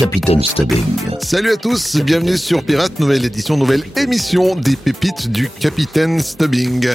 Capitaine Stubbing. Salut à tous, bienvenue sur Pirate, nouvelle édition, nouvelle émission des pépites du Capitaine Stubbing.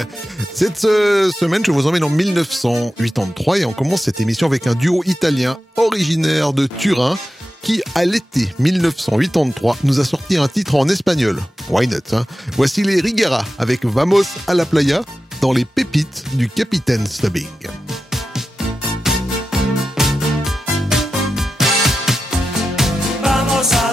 Cette euh, semaine, je vous emmène en 1983 et on commence cette émission avec un duo italien originaire de Turin qui, à l'été 1983, nous a sorti un titre en espagnol. Why not hein? Voici les Rigara avec Vamos a la Playa dans les pépites du Capitaine Stubbing.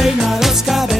peinados cabellos.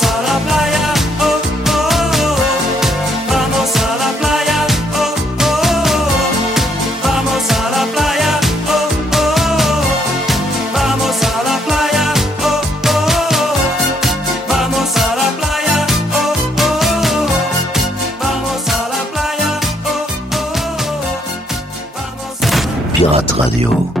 Radio.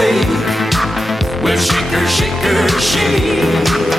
We'll shake her, shake her, shake.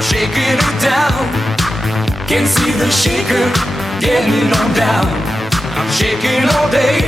shaking it down. Can see the shaker getting on down shaking all day,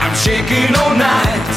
I'm shaking all night.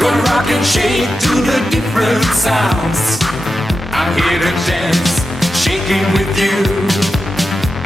Gonna rock and shake to the different sounds. I'm here to dance, shaking with you.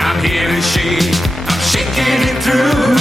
I'm here to shake, I'm shaking it through.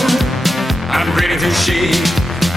I'm ready to shake,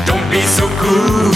don't be so cool.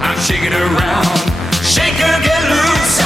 I'm shaking around, shake her, get loose.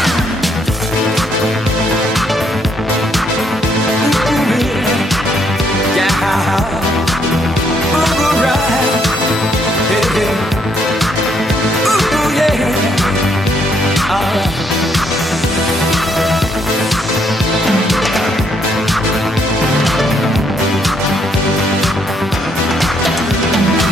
Yeah.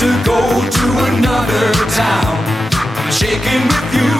To go to another town. I'm shaking with you,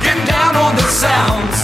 getting down on the sounds.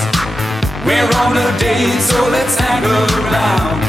We're on a date, so let's hang around.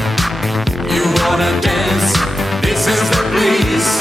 You wanna dance? This is the place.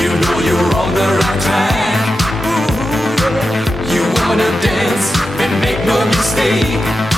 You know you're on the right track. You wanna dance? Then make no mistake.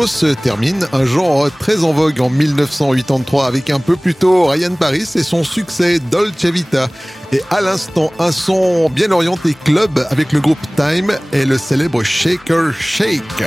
Se termine. Un genre très en vogue en 1983 avec un peu plus tôt Ryan Paris et son succès Dolce Vita. Et à l'instant, un son bien orienté club avec le groupe Time et le célèbre Shaker Shake.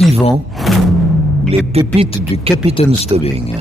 Yvan, les pépites du Capitaine Stubbing.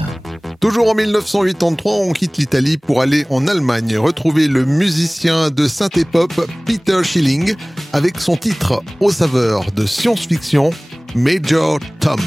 Toujours en 1983, on quitte l'Italie pour aller en Allemagne retrouver le musicien de synthé-pop Peter Schilling avec son titre aux saveurs de science-fiction Major Tom.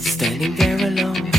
Standing there alone,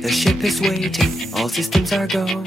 the ship is waiting, all systems are go.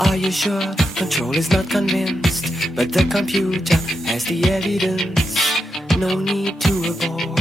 Are you sure? Control is not convinced, but the computer has the evidence. No need to abort.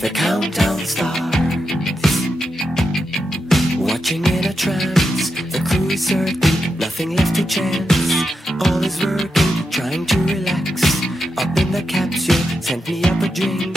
The countdown starts. Watching in a trance, the crew is certain, nothing left to chance. All is working, trying to relax. Up in the capsule, sent me up a drink.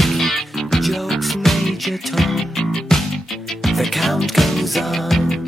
Jokes, Major Tom. The count goes on.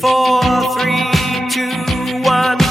Four, three, two, one.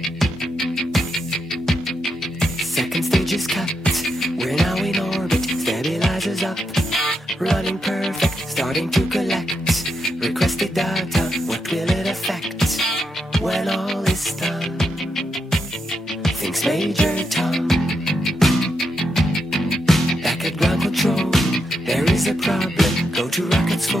a problem. Go to Rockets 4,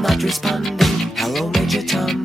not responding. Hello, Major Tom.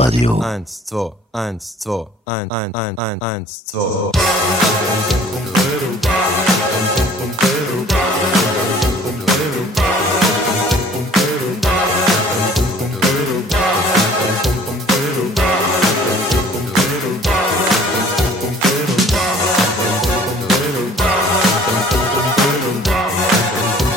Radio. Eins, zwei, eins, zwei, ein, ein, ein, ein, eins, zwei.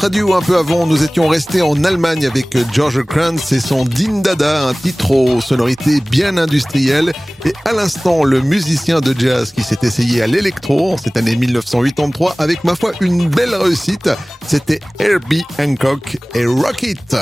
Radio, un peu avant, nous étions restés en Allemagne avec George Kranz et son Din Dada, un titre aux sonorités bien industrielles. Et à l'instant, le musicien de jazz qui s'est essayé à l'électro en cette année 1983 avec, ma foi, une belle réussite. C'était Herbie Hancock et Rocket.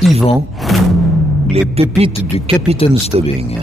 Yvan, les pépites du Capitaine Stubbing.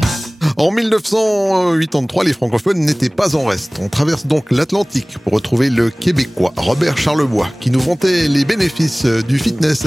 En 1983, les francophones n'étaient pas en reste. On traverse donc l'Atlantique pour retrouver le Québécois Robert Charlebois qui nous vantait les bénéfices du fitness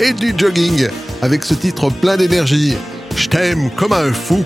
et du jogging avec ce titre plein d'énergie. Je t'aime comme un fou.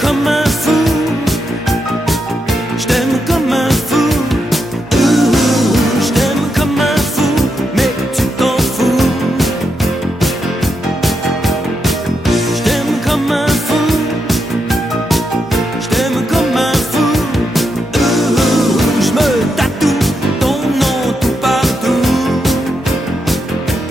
Comme un fou.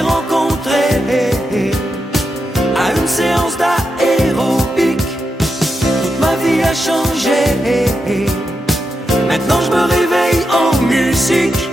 Depuis que je t'ai rencontré à une séance d'aérobic, toute ma vie a changé. Maintenant je me réveille en musique.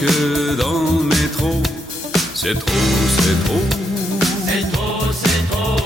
Que dans le métro. C'est trop, c'est trop. C'est trop, c'est trop.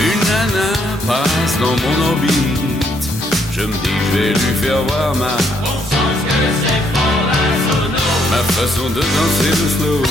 Une nana passe dans mon orbite. Je me dis, je vais lui faire voir ma. Ma façon de danser le slow.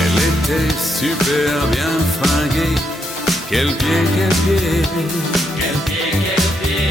Elle était super bien fringuée. Quel pied, quel pied. Quel pied, quel pied.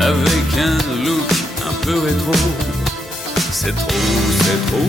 Avec un look un peu rétro. C'est trop, c'est trop.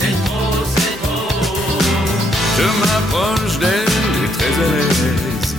C'est trop, c'est trop. Je m'approche d'elle et très à l'aise.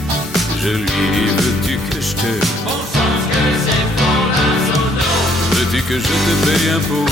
Je lui dis, veux-tu que je te. Bon sens que c'est pour la sono. Veux-tu que je te paye un pot?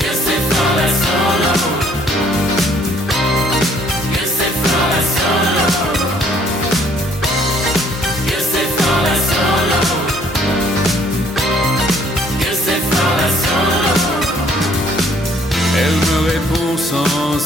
Que c'est pour la sono.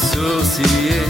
Sourciller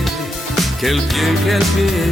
Quel pied, quel pied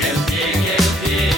Quel pied, quel pied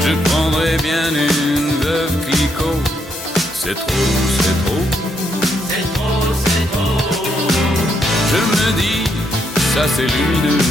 Je prendrais bien une veuve Clicquot C'est trop, c'est trop C'est trop, c'est trop je me dis, ça c'est lumineux.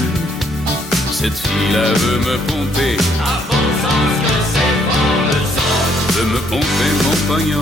Cette fille-là veut me pomper. À bon sens que c'est pour le sang. Veut me pomper mon pognon.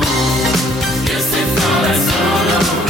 Que c'est pour la solo.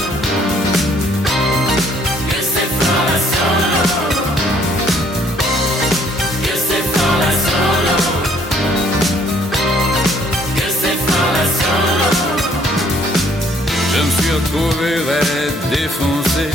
Raide, défoncé.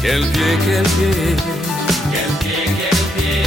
Quel pied, quel pied. Quel pied, quel pied.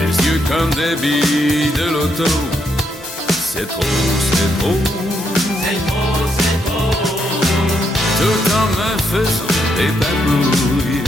Les yeux comme des billes de loto. C'est trop, c'est trop. C'est trop, c'est trop. Tout en me faisant des babouilles.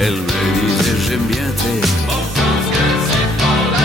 Elle me disait j'aime bien tes. Bon sens que c'est pour la.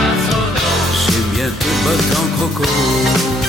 J'aime bien tes bottes en croco.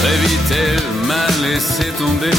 Très vite elle m'a laissé tomber.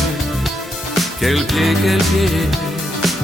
Quel pied, quel pied.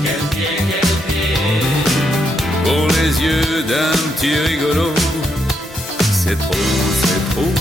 Quel pied, quel pied. Pour les yeux d'un petit rigolo. C'est trop, c'est trop.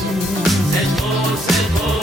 C'est trop, c'est trop.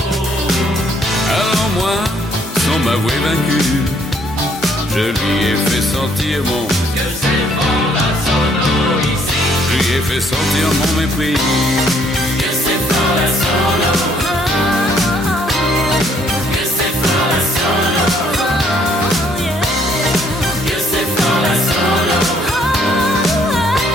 Alors moi, sans m'avouer vaincu, je lui ai fait sentir mon. Que c'est bon la sono ici. Je lui ai fait sentir mon mépris.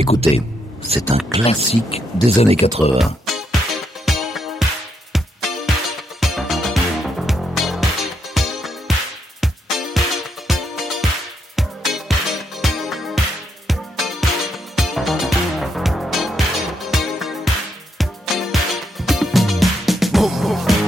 Écoutez, c'est un classique des années 80.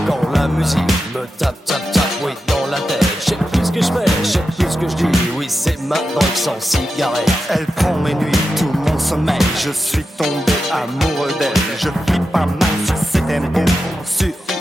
Quand la musique me tape, tape, tape, oui, dans la tête, j'ai qu'est-ce que je mets, j'ai qu'est-ce que je dis, oui, c'est ma box en cigarette, elle prend mes nuits, tout. Je suis tombé amoureux d'elle. Je flippe un mal si c'était beau. Sur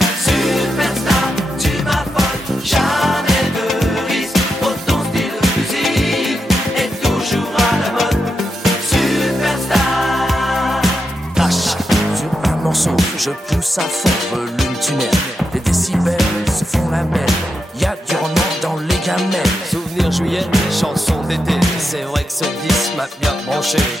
shake.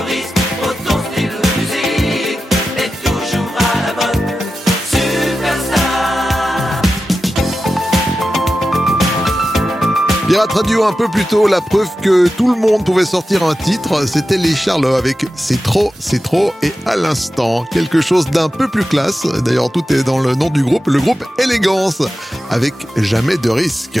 un peu plus tôt, la preuve que tout le monde pouvait sortir un titre, c'était les Charlots avec C'est trop, c'est trop et à l'instant. Quelque chose d'un peu plus classe, d'ailleurs tout est dans le nom du groupe, le groupe Élégance, avec jamais de risque.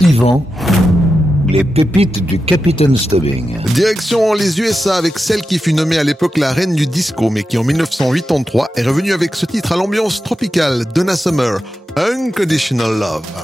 Yvan les pépites du Capitaine Stubbing. Direction les USA avec celle qui fut nommée à l'époque la reine du disco, mais qui en 1983 est revenue avec ce titre à l'ambiance tropicale, Donna Summer, Unconditional Love.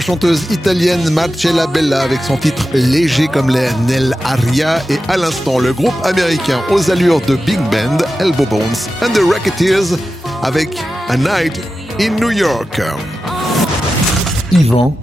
La chanteuse italienne Marcella Bella avec son titre Léger comme les Nel Aria et à l'instant le groupe américain aux allures de Big Band, Elbow Bones and the Racketeers avec A Night in New York. Yvan,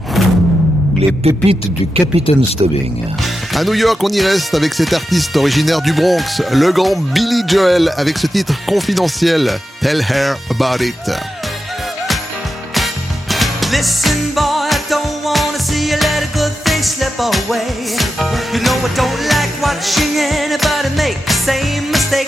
les pépites du Capitaine Stubbing. À New York, on y reste avec cet artiste originaire du Bronx, le grand Billy Joel, avec ce titre confidentiel, Tell Her About It. Listen,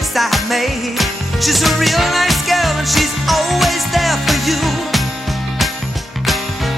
same I made. She's a real nice girl and she's always there for you.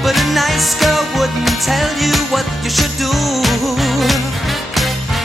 But a nice girl wouldn't tell you what you should do.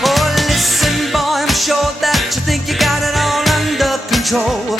Oh, listen, boy, I'm sure that you think you got it all under control.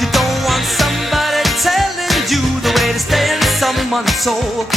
You don't want somebody telling you the way to stay in someone's soul.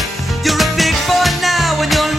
You're a big boy now and you'll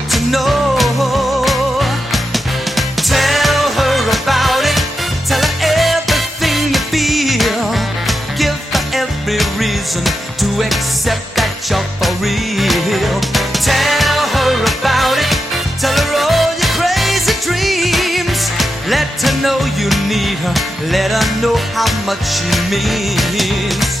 much she means.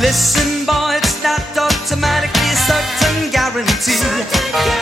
Listen, boy, it's not automatically a certain guarantee.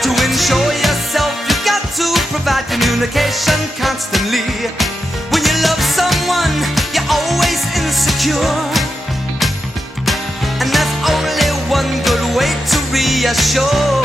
To ensure yourself, you've got to provide communication constantly. To reassure.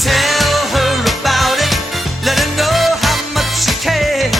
Tell her about it, let her know how much you care.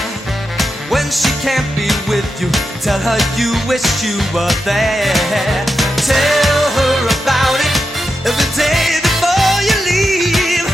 When she can't be with you, tell her you wish you were there. Tell her about it every day before you leave.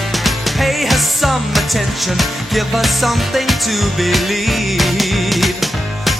Pay her some attention, give her something to believe.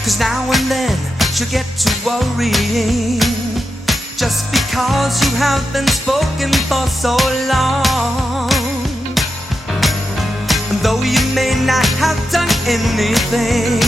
Cause now and then she'll get to worrying. Just because you have been spoken for so long. And though you may not have done anything,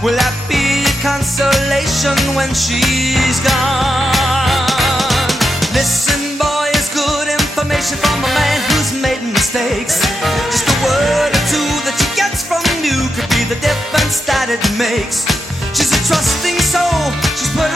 will that be a consolation when she's gone? Listen, boy, it's good information from a man who's made mistakes. Just a word or two that she gets from you could be the difference that it makes. She's a trusting soul,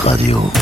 Radio.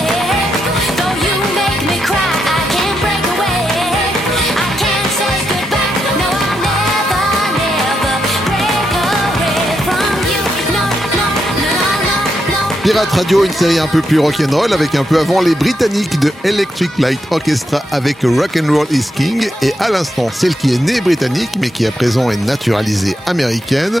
Pirate Radio, une série un peu plus rock'n'roll avec un peu avant les Britanniques de Electric Light Orchestra avec Rock'n'Roll is King et à l'instant celle qui est née britannique mais qui à présent est naturalisée américaine,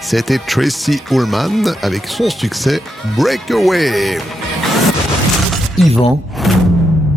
c'était Tracy Ullman avec son succès Breakaway. Yvan,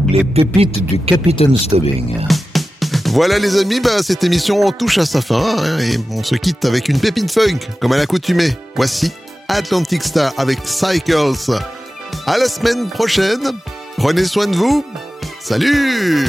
les pépites du Capitaine Stubbing. Voilà les amis, bah, cette émission touche à sa fin hein, et on se quitte avec une pépite funk comme à l'accoutumée. Voici Atlantic Star avec Cycles. À la semaine prochaine. Prenez soin de vous. Salut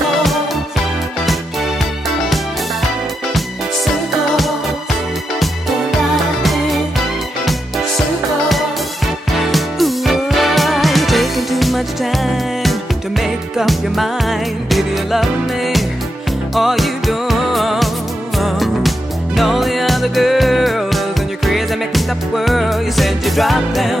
up world. You said you drop them,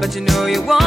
but you know you won't.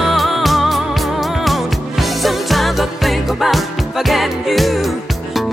Sometimes I think about forgetting you,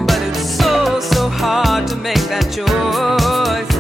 but it's so, so hard to make that choice.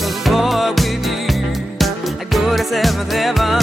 Cause boy, with you, I go to seventh heaven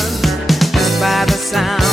just by the sound.